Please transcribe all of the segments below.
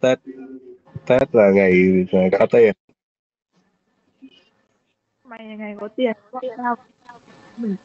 Tết Tết là ngày, có tiền. Mày là ngày có tiền sao mình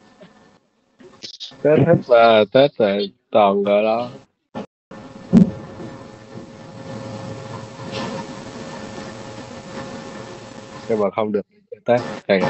Tết hết là Tết là toàn ở đó. Nhưng mà không được Tết này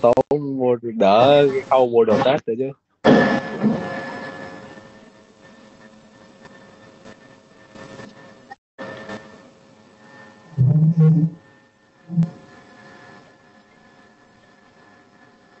tốn mua đỡ khâu mua đồ Tết nữa chứ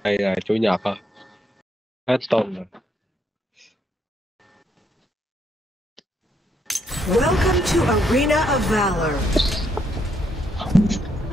đây là chủ nhật à hết tuần rồi Welcome to Arena of Valor.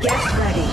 Get ready.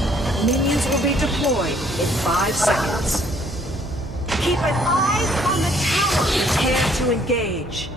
Minions will be deployed in five seconds. Keep an eye on the tower. Prepare to engage.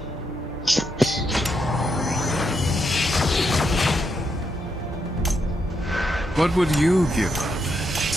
What would you give up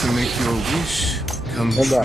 to make your wish come true?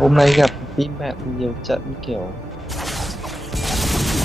hôm nay gặp team bạn nhiều trận kiểu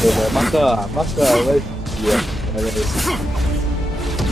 từ mà mắc cơ à cơ với việc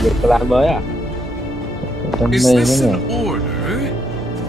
việc plan mới à Is mê this nữa an nhỉ order?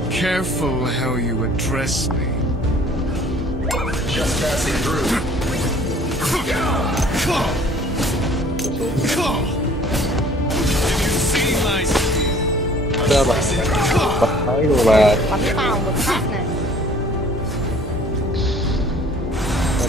Careful how you address me. Just passing through. Did you see my? Cơ mà. Nói luôn mà bắn tao một phát này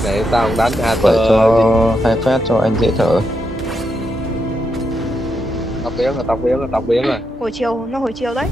để tao đánh Arthur vậy cho hai phát cho anh dễ thở. Tao biến rồi tao biến rồi tao biến rồi. Hồi chiều nó hồi chiều đấy.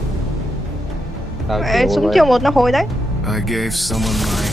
Tao chịu súng chiều một nó hồi đấy. I gave someone my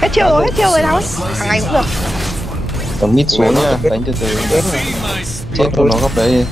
hết chiều rồi hết chiều rồi nào. Ấy hàng ngày cũng được. Cầm mít xuống nha đánh từ từ. Chết cho nó góc đấy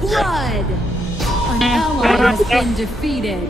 blood! An ally has been defeated.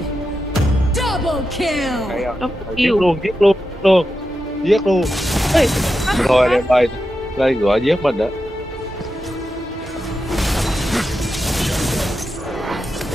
Double kill! Hay không? giết luôn giết luôn luôn. Giết luôn. Rồi đây đây đây gọi giết mình đó.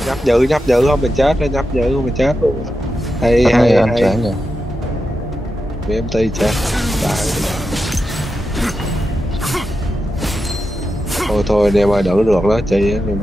Nhấp nhự nhấp nhự không? Mình chết đó nhấp nhự không? Mình chết luôn. Hay hay hay. trái nhỉ BMT chết. Đại. Thôi thôi đem ai đỡ được đó chị em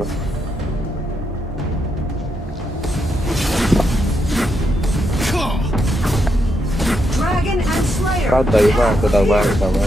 có tỷ mà từ từ mà từ từ mà.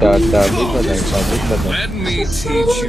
Chờ chờ biết bên này chờ biết bên này. Cruelty.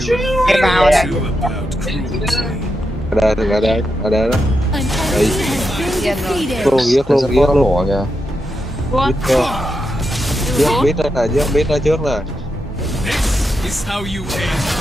ở đây ở đây ở đây đó. Defeated. luôn giết luôn giết luôn bỏ kìa. Giết luôn giết biết đó nè giết biết nó trước nè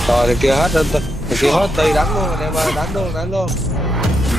rồi thì kia hết lên thì kia hết tì đánh luôn anh em ơi đánh luôn đánh luôn.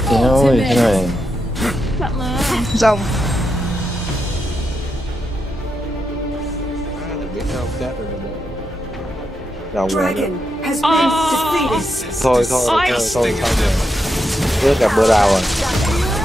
Thế ơi thế này à, rồi nè rồng rồi đó. has been defeated. thôi thôi thôi thôi. rồi trước gặp mưa rào rồi.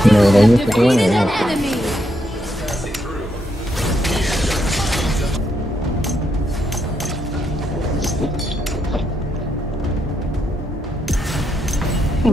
Người đánh như cái đứa này Defeated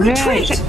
Retreat.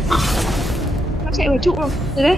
nó chạy vào trụ rồi. Thế đấy.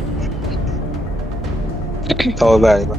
Thôi về mà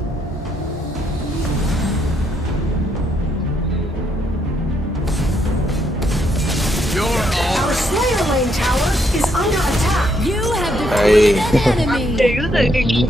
enemy.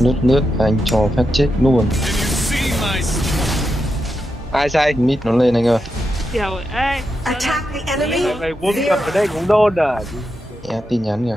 nước nước anh cho phát chết luôn. Ai say? Mít nó lên anh ơi chiều ê Attack the enemy. này quân gặp ở đây cũng đôn à? E tin nhắn kìa.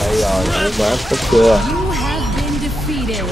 Đây rồi cũng bán tức chưa? You have been defeated.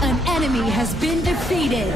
An enemy has been defeated.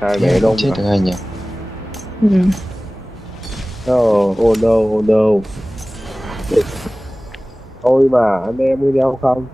hai mẹ em đôn không chết được anh nhỉ? Oh, oh no oh no. Thôi mà anh em với nhau không?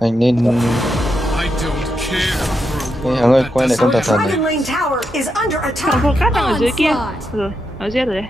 Anh nên I don't care Ê, Hằng ơi quay lại con tà thần này Dragon Lane tower is under thằng attack. vô cát đang ở dưới kia rồi nó giết rồi đấy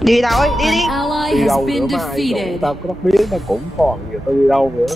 đi đâu ấy đi đi đi đâu nữa been mà ai dụ defeated. tao có biến tao cũng còn giờ tao đi đâu nữa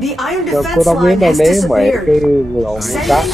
The Iron tao tao has né mẹ disappeared. cái lộn cát.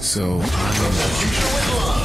So I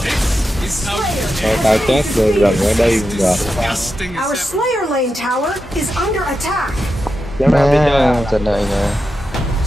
This is is how you Thôi tao chết rồi gần ở đây disgusting Our. Slayer Lane tower is under attack. Dám ra đi à, chơi trận này nè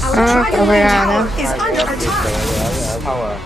Ah, Dragon camera nữa. không à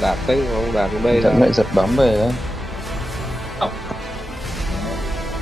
đạt tới không đạt đến đây trận lại giật bắn về đấy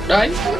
đấy Too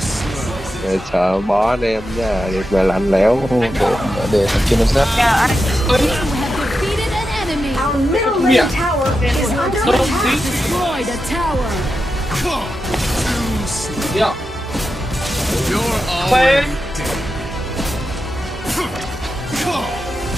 slow. Để sợ bó anh em nha điệp về lạnh lẽo để để thằng kia nó lane Yeah. tower is under Don't attack. see. Destroyed a tower. Too slow. yeah. Dead.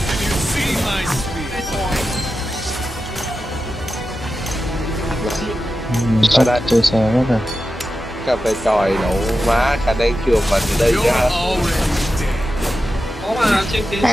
Can you see my speed? ừ, Ở đây. chơi xa quá rồi cà phê tròi đậu má khả năng chưa mình à.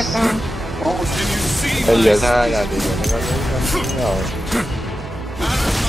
Can you see bây giờ tha là thì nó có rồi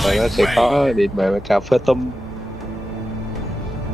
rồi nó sẽ có điện về cà phê tôm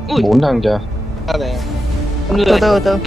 bốn thằng chưa đó nè từ từ từ.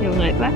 Nhiều người quá.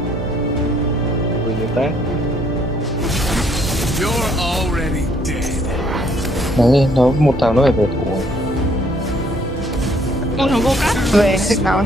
You're already dead. đấy nó một thằng nó phải về thủ. Con thằng vô cắt về nào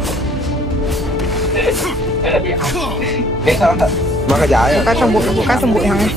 má cái giải à? Cắt trong bụi cắt trong bụi thằng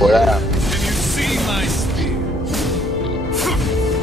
bụi ra Can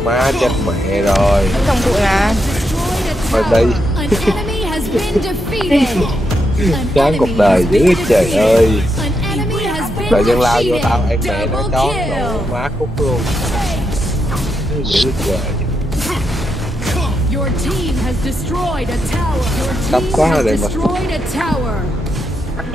má chết mẹ rồi. Là. An enemy has been defeated. An chán cuộc đời dữ trời ơi. tự nhiên lao vô tao em mẹ nó chó nổ má khúc luôn. Dữ trời. Team quá rồi đây mà.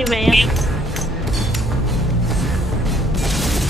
vậy em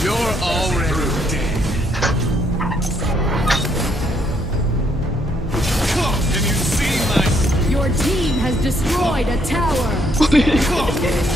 You're already Your team has destroyed a tower.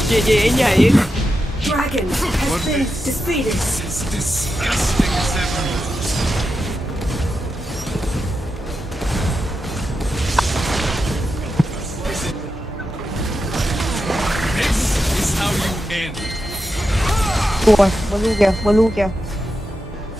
gì gì ấy nhảy Dragon has been defeated. As disgusting as ever. This is how you end. ui blue kìa blue kìa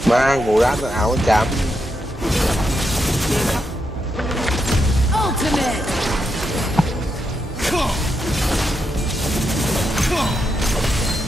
má vụ đá nó ảo chạm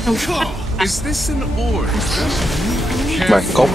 Is this an order? mà cốc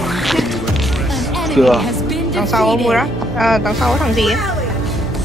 Chưa. has been đằng sau có mua đó defeated. à, đằng sau có thằng gì á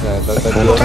nè tôi tôi chưa rồi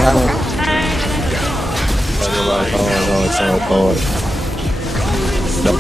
rồi thôi rồi thôi thôi đập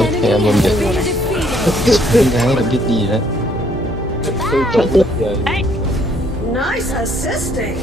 enemy em has luôn defeated. Con gái đừng biết gì đấy rồi Nice assisting.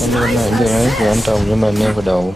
Con con này được đấy của anh chồng nhưng mà neo vào đầu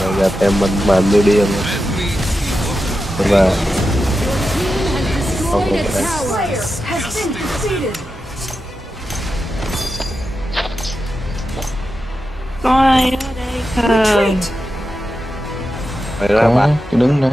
rồi giờ em mình mềm như điên nhưng mà Team has destroyed a tower. Slayer has been defeated. có ai ở đây không phải ra bạn. đứng đấy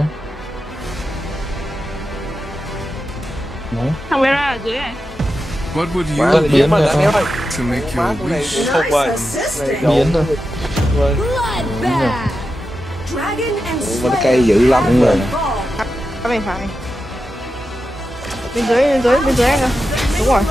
đấy thằng Vera ở dưới này What would you là do biến néo ơi to make your này wish? không assisting. biến thôi and mình Slayer cây dữ lắm đúng rồi. rồi. Bên phải. Bên dưới bên dưới bên dưới này cơ đúng rồi.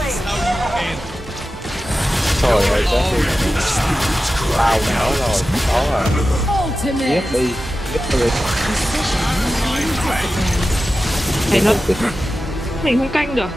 Trời ơi chết. Đi tao não rồi. Đó à. Ultimate. giết đi. Giết đi. Này nó mình không canh được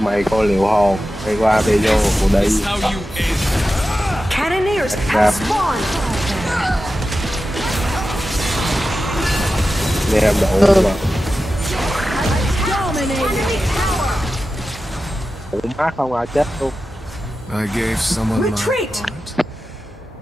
mày có liệu hồn. Mày qua đi vô của have spawned. nghe em đậu mà. Dominated. ủ má không ai chết luôn. I gave someone my Retreat. heart,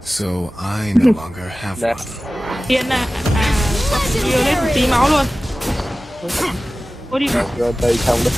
so I no longer have one. Yên à, à Liều lên tí máu luôn. Ôi đi. Rồi tay xong đó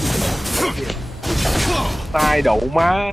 tai đậu má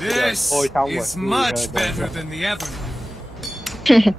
This Ôi, xong rồi. is Ui, much better than the other.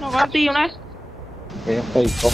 Nó có anti đấy em tay có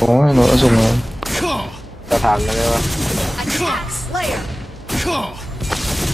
có nó đã dùng rồi cho thằng anh em ơi. Attack Slayer.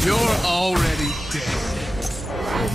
You're already dead.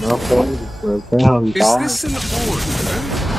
nó có cái hơn Is this an order?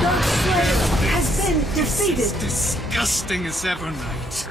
Dark Slayer has been defeated. Disgusting as ever night.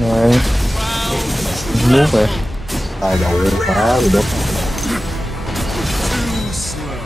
Rồi nước rồi tài đầu phá rồi slow.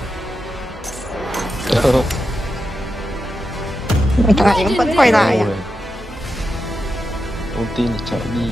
Lại em vẫn quay lại à? Ông tin thì chạy đi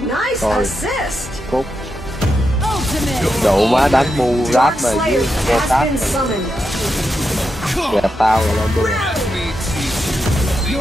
Nice Rồi. assist. cốt Ultimate. độ má đánh mù rát Dark mà với gạt tao rồi lên luôn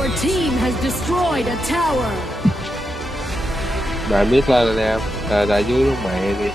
Your team has destroyed a tower. đại biết lên anh em à, đại dưới lúc mẹ đi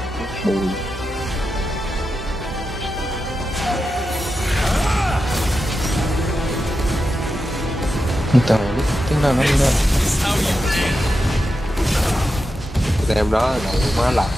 trời lúc tiếng nào nó đi đâu em đó đầu má lạc.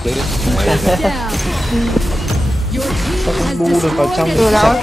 Your team has đu được vào trong a Đâu?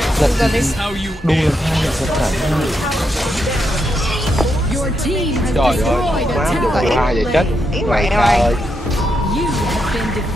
đu được hai giật thẳng trời ơi má dùng cô hai vậy chết. Mày mày. ơi.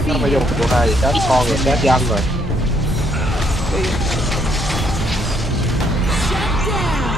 Nó phải dùng cô hai vậy chết. Con rồi chết dân rồi.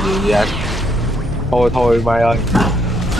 Gì vậy thôi thôi mày ơi.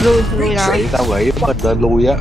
Lui, lui nghĩ tao nghĩ mình nên lui á.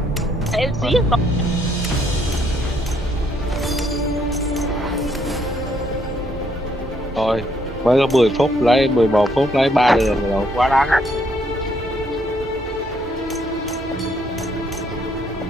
Thôi mới có 10 phút lấy 11 phút lấy ba đường rồi quá đáng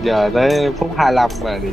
giờ tới phút 25 mà thì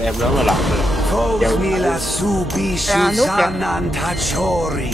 em đó mà lặp được Fogmila subi Ra nút Tachori.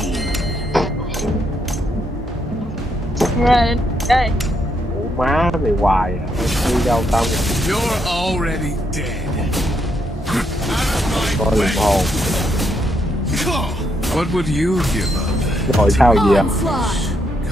Đây, đây. Ủa má mày hoài à đi đâu tao You're already dead. coi liền hồn What would you give up? rồi sao gì à.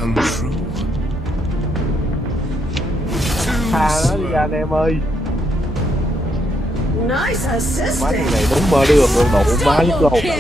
Come true. Tha nó đi anh em ơi má assisting. thằng này đúng mơ đường luôn đủ má lúc lâu kill.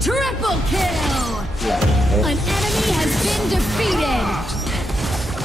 Triple kill. An enemy has been defeated.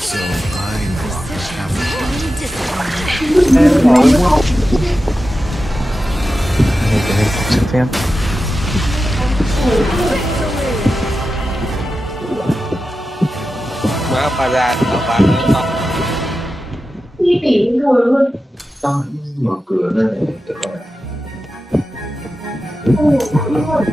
So I know have này cái này cũng xin phép má ba ra nó ba nữa tao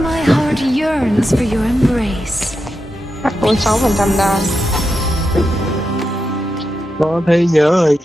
My heart yearns for your embrace. Cắt 46% đau. có thấy nhớ ơi